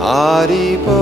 Haribo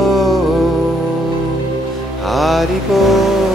Haribo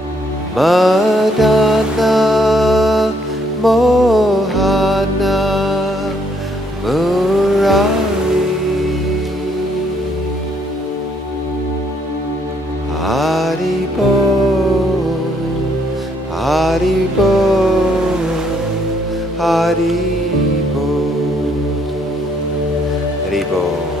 Haribo.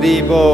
Haribo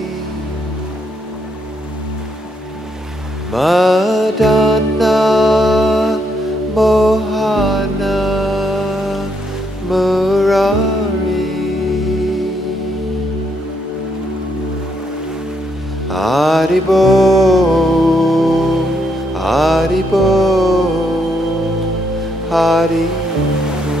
Haribo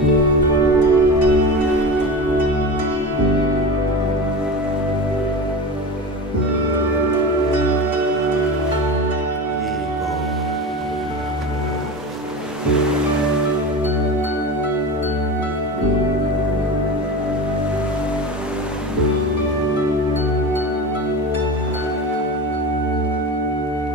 Haribo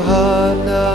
Mohana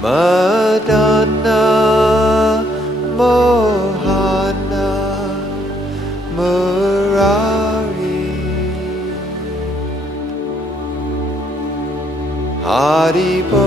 Madana Mohana Murari. Haribo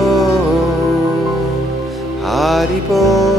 Haribo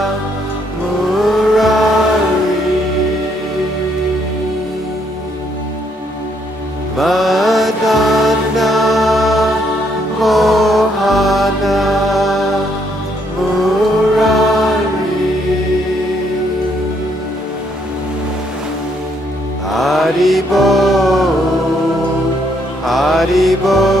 Haribo.